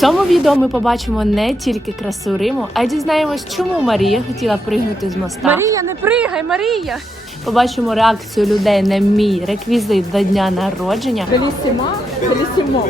цьому відео ми побачимо не тільки красу Риму, а й дізнаємось, чому Марія хотіла пригнути з моста. Марія, не пригай, Марія! Побачимо реакцію людей на мій реквізит до дня народження. Белісіма, белісімо.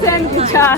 Сенкіча.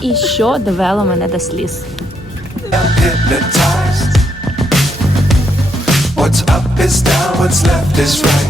І що довело мене до сліз. What's up is down, what's left is right.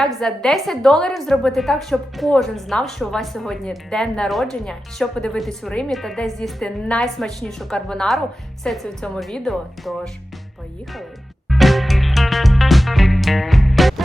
Як за 10 доларів зробити так, щоб кожен знав, що у вас сьогодні день народження, що подивитись у Римі та де з'їсти найсмачнішу карбонару, все це в цьому відео. Тож, поїхали!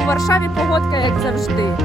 У Варшаві погодка, як завжди.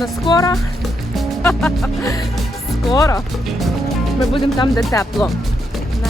Но скоро. скоро. Ми будемо там, де тепло.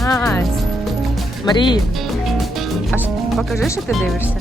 Найс. Марій. Аж покажи, що ти дивишся.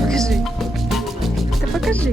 Покажи. Покажи.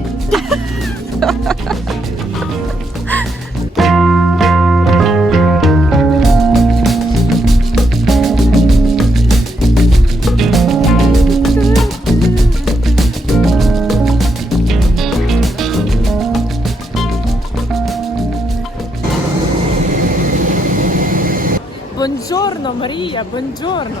Бонджорно, Марія, бонджорно.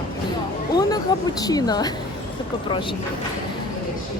Уно капучино. Попрошу.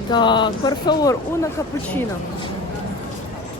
Так, por favor, уно капучино.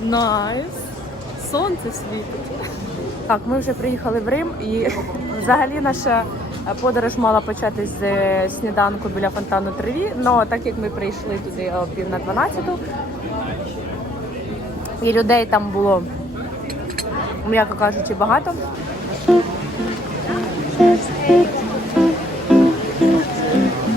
Найс. Сонце світить. Так, ми вже приїхали в Рим і взагалі наша подорож мала початись з е, сніданку біля фонтану Треві. але так як ми прийшли туди о пів на 12 і людей там було, м'яко кажучи, багато.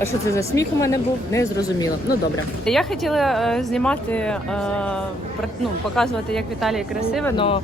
А що це за сміх у мене був? Не зрозуміло. Ну добре. Я хотіла е, знімати, е, про- ну, показувати, як в Італії красиво, але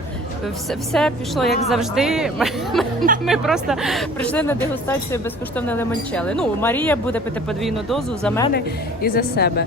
все, все пішло як завжди. Ми просто прийшли на дегустацію безкоштовної лимончели. Ну, Марія буде пити подвійну дозу за мене і за себе.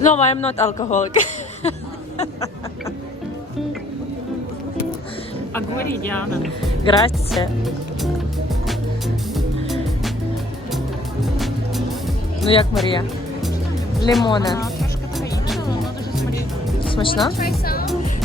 No, I am not alcoholic. Grazie. Ну як Марія? Лимоне. Смачно?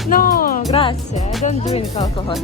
No, grazie. I don't drink alcohol.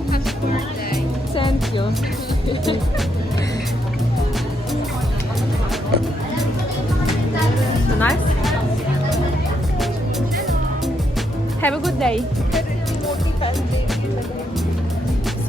Thank you. nice? Have a good day.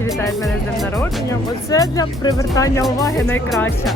Всі вітають мене з днем народження. Оце для привертання уваги найкраще.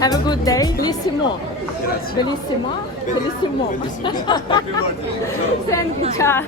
Have a good day. Bellissimo. Bellissimo. Thank you.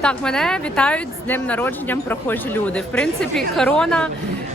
Так, мене вітають з днем народженням прохожі люди. В принципі, корона,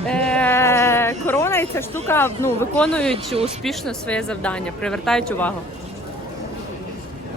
е, корона і ця штука ну, виконують успішно своє завдання, привертають увагу.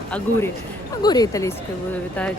Агурі. Агурі італійською вітають.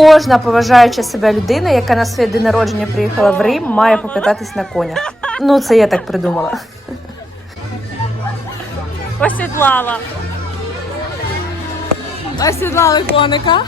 Кожна поважаюча себе людина, яка на своє день народження приїхала в Рим, має покататись на конях. Ну, це я так придумала. Осідлала. Осідлали коника.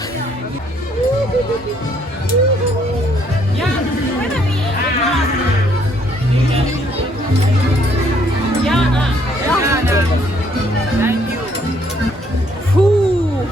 Фух.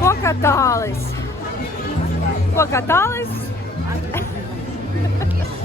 Покатались. Покатались.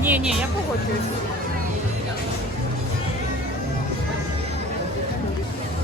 Ні, ні, я погоджуюсь.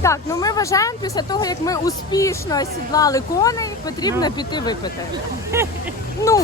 Так, ну ми вважаємо, після того, як ми успішно осідлали коней, потрібно піти випити. Ну,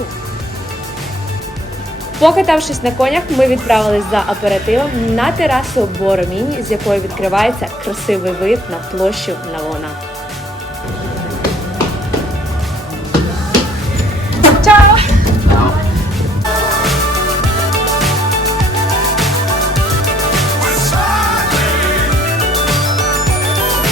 Покатавшись на конях, ми відправились за аперитивом на терасу Бороміні, з якої відкривається красивий вид на площу Навона.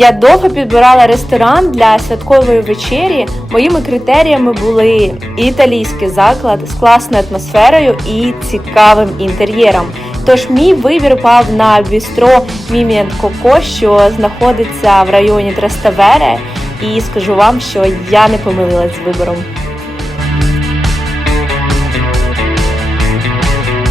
Я довго підбирала ресторан для святкової вечері. Моїми критеріями були італійський заклад з класною атмосферою і цікавим інтер'єром. Тож мій вибір пав на бістро Міміан Коко, що знаходиться в районі Траставере. І скажу вам, що я не помилилась з вибором.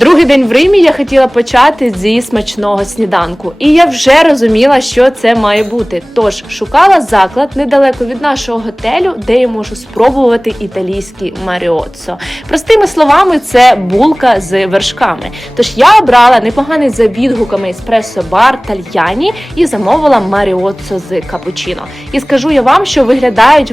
Другий день в Римі я хотіла почати зі смачного сніданку, і я вже розуміла, що це має бути. Тож шукала заклад недалеко від нашого готелю, де я можу спробувати італійський маріоццо. Простими словами, це булка з вершками. Тож я обрала непоганий за відгуками еспресо бар тальяні і замовила маріоццо з капучино. І скажу я вам, що виглядають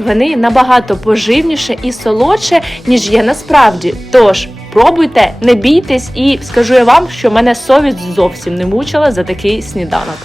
вони набагато поживніше і солодше, ніж є насправді. Тож. Пробуйте, не бійтесь, і скажу я вам, що мене совість зовсім не мучила за такий сніданок.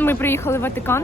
Ми приїхали в Ватикан.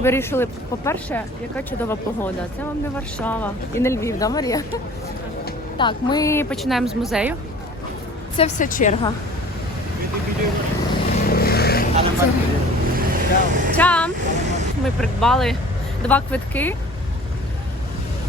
Вирішили, по-перше, яка чудова погода. Це вам не Варшава і не Львів, да, Марія? Так, ми починаємо з музею. Це вся черга. Чам! Ми придбали два квитки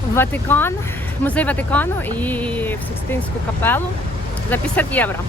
Ватикан, музей Ватикану і в Сикстинську капелу за 50 євро.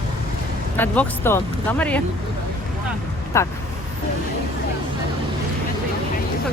На двох 100. Да, Марія? Так.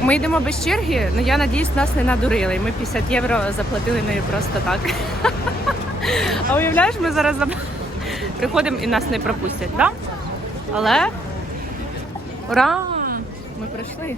Ми йдемо без черги, але я надіюсь, нас не надурили. Ми 50 євро заплатили нею просто так. А уявляєш, ми зараз приходимо і нас не пропустять, так? Але ура! Ми прийшли.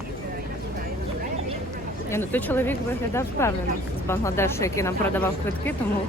Ні, ну той чоловік виглядав впевнено з Бангладешу, який нам продавав квитки, тому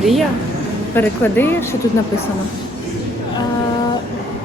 Марія, переклади, що тут написано. Е,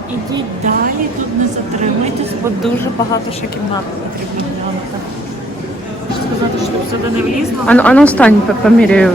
Ідіть далі, тут не затримуйтесь, бо дуже багато ще кімнат потрібно глянути. Хочу сказати, щоб сюди не влізло. Ану, ану стань, по- поміряю.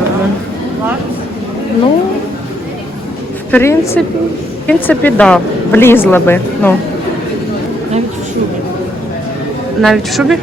Важко. Ну, в принципі, в принципі, да, влізла би. Ну, Навіть в шубі. навіть в шубі.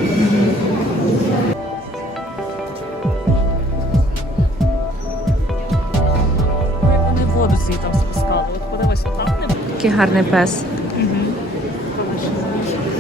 Який гарний пес.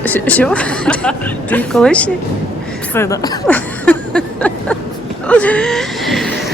Щ- Що? Твій колишній?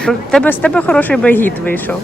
Про- Тебе, з тебе хороший бегіт вийшов.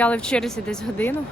Стояли в черзі десь годину.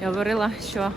Я говорила, що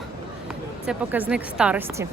це показник старості.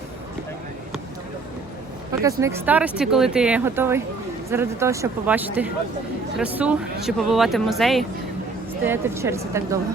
Показник старості, коли ти готовий заради того, щоб побачити красу чи побувати в музеї, стояти в черзі так довго.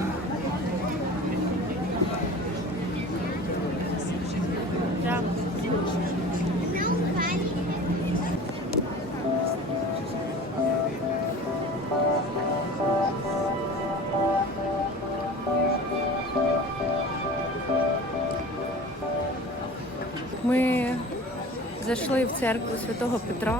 Церкву Святого Петра.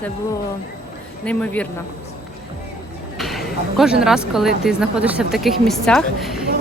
Це було неймовірно. Кожен раз, коли ти знаходишся в таких місцях,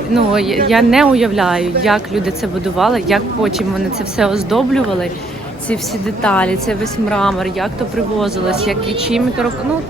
ну я не уявляю, як люди це будували, як потім вони це все оздоблювали. Ці всі деталі, це весь мрамор, як то привозилось, як і чим то ну,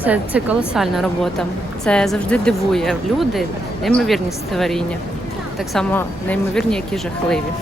це, це колосальна робота. Це завжди дивує. Люди неймовірні створіння. Так само неймовірні, як і жахливі.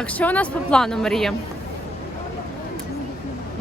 Так, що у нас по плану, Марія?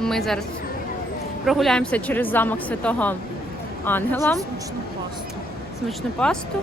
Ми зараз прогуляємося через замок Святого Ангела, Смачну пасту. смачну пасту.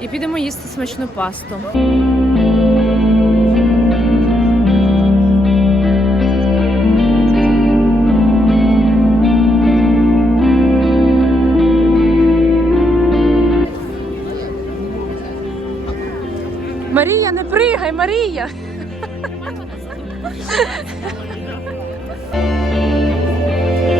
І підемо їсти смачну пасту. Пригай,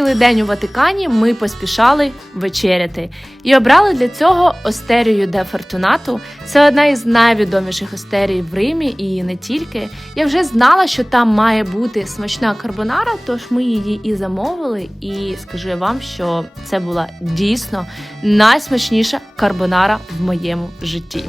цілий день у Ватикані, ми поспішали вечеряти і обрали для цього остерію де Фортунату. Це одна із найвідоміших остерій в Римі і не тільки. Я вже знала, що там має бути смачна карбонара, тож ми її і замовили. І скажу вам, що це була дійсно найсмачніша карбонара в моєму житті.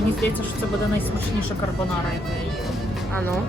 Мені здається, що це буде найсмачніша карбонара, яку я їла. Ану.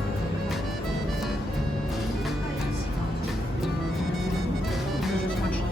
Дуже смачно.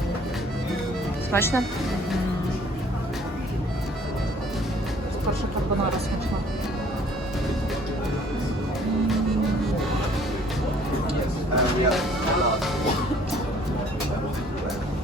Смачно? Перша карбонара смачна.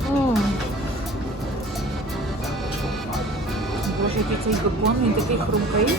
М. Боже, який цей бекон, він такий хрумкий.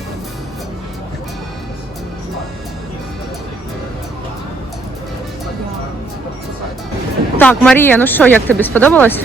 Так, Марія, ну що, як тобі сподобалось?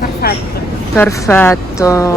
Перфекто. Перфетто.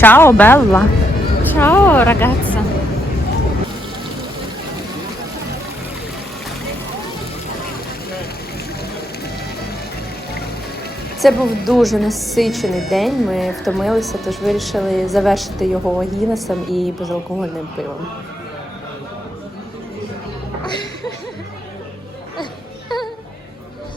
Чао, Белла. Чао, рагazza. Це був дуже насичений день. Ми втомилися, тож вирішили завершити його гінесом і безалкогольним пивом.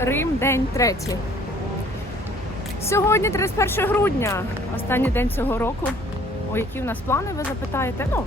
Рим, день третій. Сьогодні 31 грудня, останній день цього року. О, які в нас плани, ви запитаєте? Ну,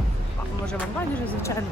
може вам байдуже, звичайно.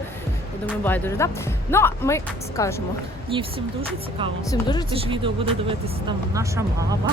Я думаю, байдуже, так? Ну, ми скажемо. І всім дуже цікаво. Всім дуже Це ж відео буде дивитися там наша мама.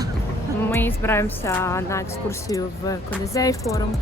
Ми збираємося на екскурсію в Колізей форум.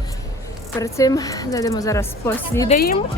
Перед цим зайдемо зараз поснідаємо.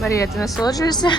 Марія, ти насолоджуєшся?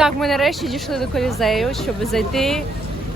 Так, ми нарешті дійшли до колізею, щоб зайти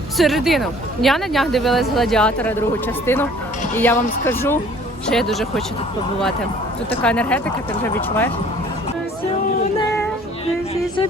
всередину. Я на днях дивилась гладіатора другу частину, і я вам скажу, що я дуже хочу тут побувати. Тут така енергетика, ти вже відчуваєш.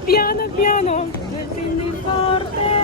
Piano piano, forte,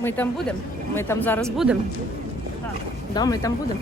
Ми там будемо. Ми там зараз будемо. Да, ми там будемо.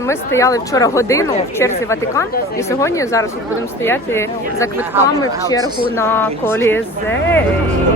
Ми стояли вчора годину в черзі Ватикан, і сьогодні зараз будемо стояти за квитками в чергу на колізей.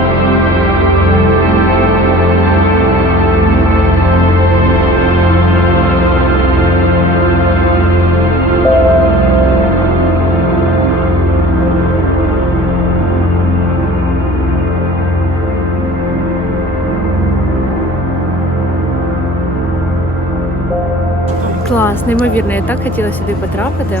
Неймовірно, я так хотіла сюди потрапити.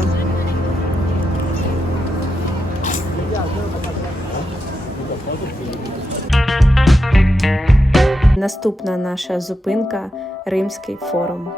Наступна наша зупинка Римський форум.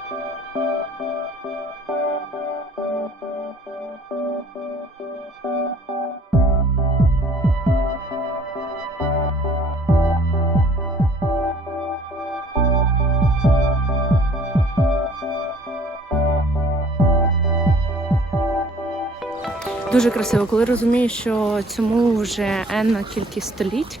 Дуже красиво, коли розумієш, що цьому вже енна кількість століть.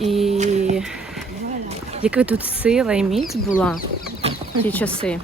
І яка тут сила і міць була в ті часи.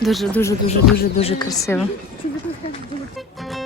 Дуже, дуже, дуже, дуже, дуже красиво.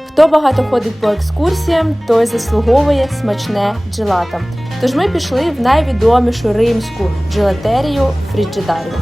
Хто багато ходить по екскурсіям, той заслуговує смачне джелато. Тож ми пішли в найвідомішу римську джелатерію Фріджидарію.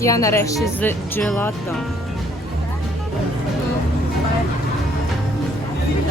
Я нарешті з джелато.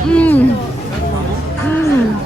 Мм. Мм.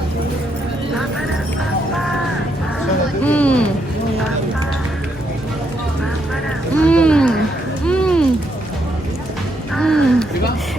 Мм. Мм. Мм.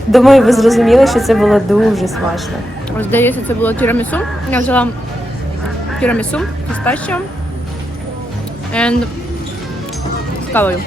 Думаю, ви зрозуміли, що це було дуже смачно. Здається, це було тірамісу. Я взяла тірамісу пістачіо and з кавою.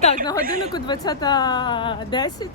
Так, на годиннику 20.10.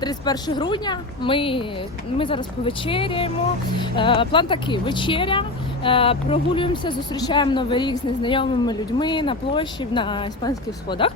31 грудня. Ми, ми зараз повечеряємо. Е, план такий: вечеря. Е, прогулюємося, зустрічаємо новий рік з незнайомими людьми на площі на іспанських сходах.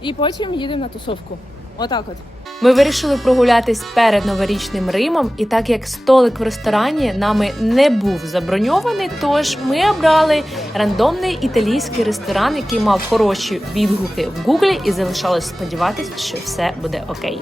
І потім їдемо на тусовку. Отак от. Ми вирішили прогулятись перед новорічним Римом, і так як столик в ресторані нами не був заброньований, тож ми обрали рандомний італійський ресторан, який мав хороші відгуки в Гуглі, і залишалось сподіватися, що все буде окей.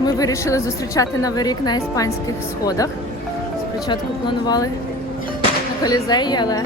Ми вирішили зустрічати новий рік на іспанських сходах. Спочатку планували на колізеї, але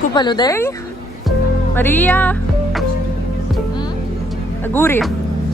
купа людей. Марія. Агурі.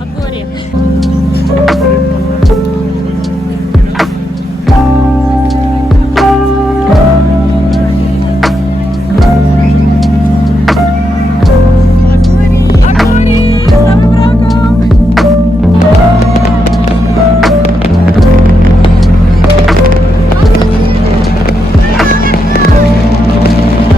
Агурі!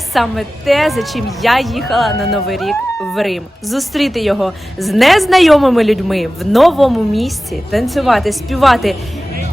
Саме те, за чим я їхала на новий рік в Рим. Зустріти його з незнайомими людьми в новому місці, танцювати, співати,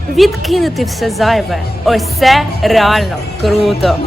відкинути все зайве. Ось це реально круто.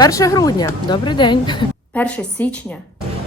Перше грудня. Добрий день. 1 січня.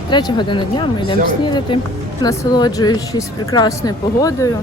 Третя година дня ми йдемо снідати, насолоджуючись прекрасною погодою.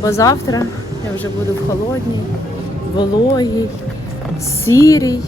Бо завтра я вже буду в холодній, вологій, сірій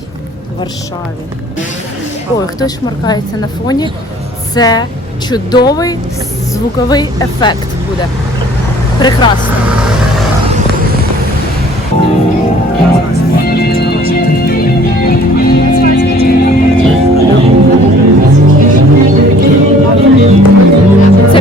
Варшаві. Ой, хтось шмаркається на фоні. Це чудовий звуковий ефект буде. Прекрасно.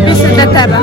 Пісня для тебе.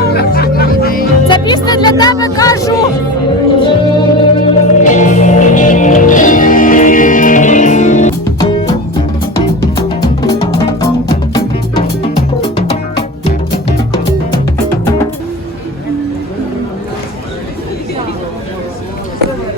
Це пісня для тебе, кажу.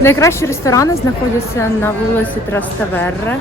Найкращі ресторани знаходяться на вулиці Траставерре.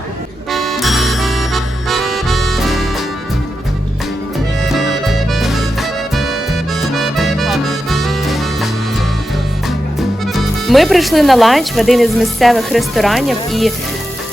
Ми прийшли на ланч в один із місцевих ресторанів, і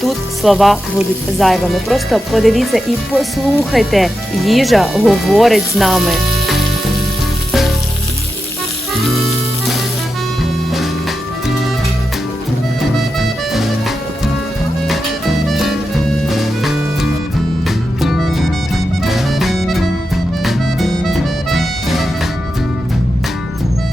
Тут слова будуть зайвими. Просто подивіться і послухайте. Їжа говорить з нами.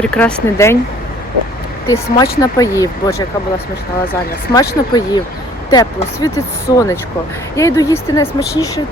Прекрасний день. Ти смачно поїв. Боже, яка була смачна лазанья. Смачно поїв. Тепло, світить сонечко. Я йду їсти найсмачніше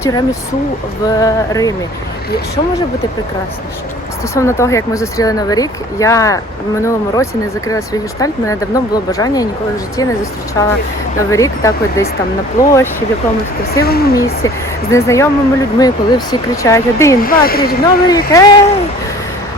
тірамісу в Римі. І Що може бути прекрасніше? Стосовно того, як ми зустріли Новий рік, я в минулому році не закрила свій гештальт. Мене давно було бажання, я ніколи в житті не зустрічала Новий рік так от десь там на площі, в якомусь красивому місці, з незнайомими людьми, коли всі кричать один, два, три, Новий рік, ей!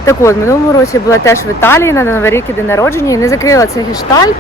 Так от, минулому році була теж в Італії на Новий рік і день народження і не закрила цей гештальт.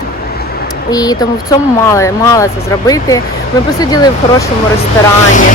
І тому в цьому мала, мала це зробити. Ми посиділи в хорошому ресторані,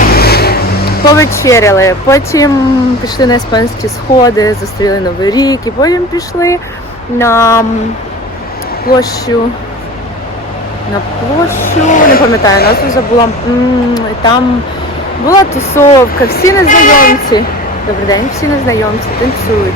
повечеряли, потім пішли на іспанські сходи, зустріли Новий рік, і потім пішли на площу. На площу, не пам'ятаю, назву забула. Там була тусовка, всі незнайомці. Добрий день, всі незнайомці, танцюють,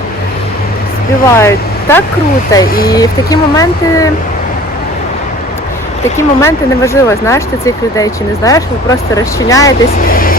співають. Так круто. І в такі моменти, в такі моменти неважливо, знаєш ти цих людей чи не знаєш, ви просто розчиняєтесь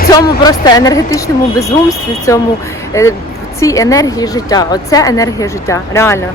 в цьому просто енергетичному безумстві, в цьому е, в цій енергії життя. Оце енергія життя. Реально.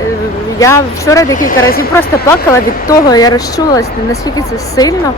Е, Я вчора декілька разів просто плакала від того, я розчулилась, наскільки це сильно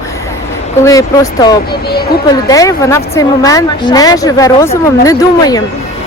коли просто купа людей, вона в цей момент не живе розумом, не думає.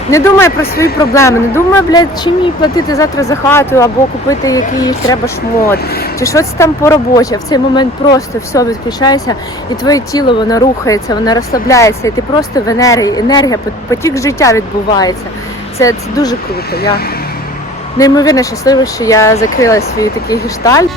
Не думає про свої проблеми, не думає, блядь, чим їй платити завтра за хату або купити якийсь треба шмот, чи що це там по роботі. В цей момент просто все відключається, і твоє тіло воно рухається, воно розслабляється, і ти просто в енергії, енергія, потік життя відбувається. Це, це дуже круто. Я неймовірно щаслива, що я закрила свій такий гештальт.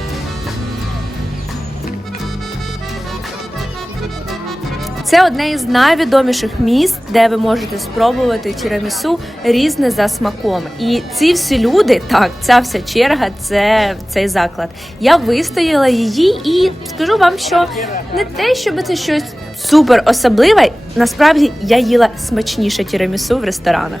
Одне із найвідоміших міст, де ви можете спробувати тірамісу різне за смаком. І ці всі люди, так, ця вся черга, це цей заклад. Я вистояла її і скажу вам, що не те, щоб це щось супер особливе. Насправді я їла смачніше тірамісу в ресторанах.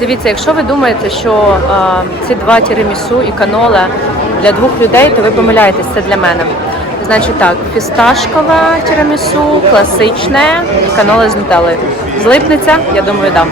Дивіться, якщо ви думаєте, що е, ці два тірамісу і канола для двох людей, то ви помиляєтесь, це для мене. Значить так, фісташкове тірамісу, класичне і канола з нутеллою. Злипнеться, я думаю, дам.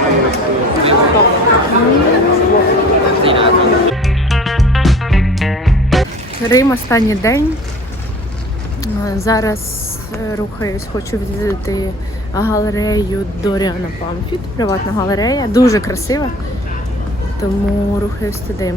Рим останній день. Е, Зараз е, рухаюсь, хочу відвідати галерею Доріана Памфіт, приватна галерея, дуже красива. Тому рухаюсь туди.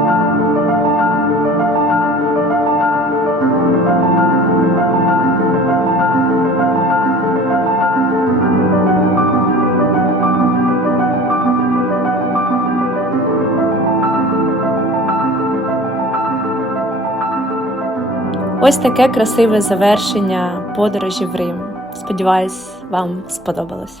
Ось таке красиве завершення подорожі в Рим. Сподіваюсь, вам сподобалось.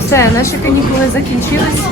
Все, наші канікули закінчились.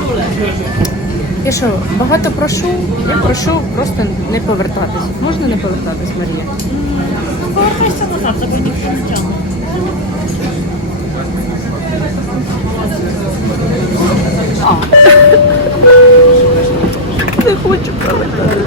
Я що, багато прошу? Я прошу просто не повертатись. Можна не повертатись, Марія? Ну, повертайся назад, тебе ніхто не тягне. Не хочу пролетати.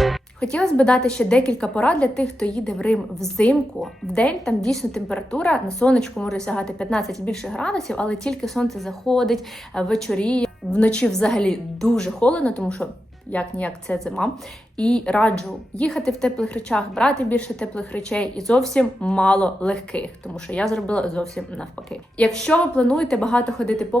Хотілося б дати ще декілька порад для тих, хто їде в Рим взимку. В день там дійсно температура на сонечку може сягати 15 і більше градусів, але тільки сонце заходить, е, вечоріє. Вночі взагалі дуже холодно, тому що як ніяк це зима. І раджу їхати в теплих речах, брати більше теплих речей і зовсім мало легких, тому що я зробила зовсім навпаки. Якщо ви плануєте багато ходити по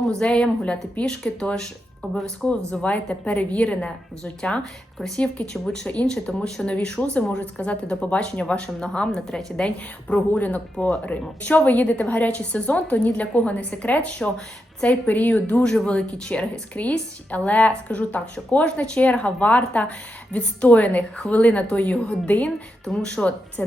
музеям, гуляти пішки, тож Обов'язково взувайте перевірене взуття, кросівки чи будь-що інше, тому що нові шузи можуть сказати до побачення вашим ногам на третій день прогулянок по Риму. Якщо ви їдете в гарячий сезон, то ні для кого не секрет, що цей період дуже великі черги скрізь. Але скажу так, що кожна черга варта відстояних хвилин а то й годин, тому що це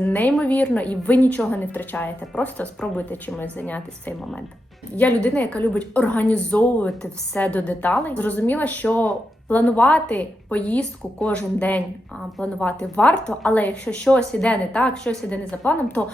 неймовірно, і ви нічого не втрачаєте. Просто спробуйте чимось зайнятися цей момент. Я людина, яка любить організовувати все до деталей. Зрозуміла, що планувати поїздку кожен день планувати варто, але якщо щось іде не так, щось іде не за планом, то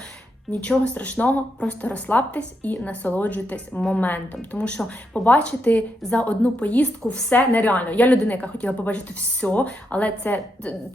Нічого страшного, просто розслабтесь і насолоджуйтесь моментом, тому що побачити за одну поїздку все нереально. Я людина, яка хотіла побачити все, але це,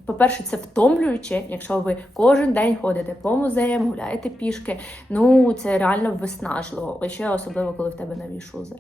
по-перше, це втомлююче, якщо ви кожен день ходите по музеям, гуляєте пішки. Ну це реально виснажливо. Ще особливо, коли в тебе нові шузи.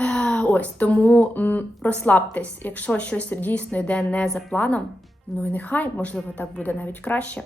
Е, Ось тому розслабтесь, якщо щось дійсно йде не за планом. Ну і нехай, можливо, так буде навіть краще.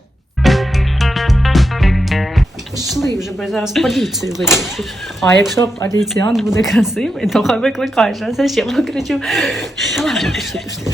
Пішли вже, бо зараз поліцію викличуть. А якщо поліціян буде красивий, то хай викликаєш, а це ще покричу. Ладно, пішли, пішли.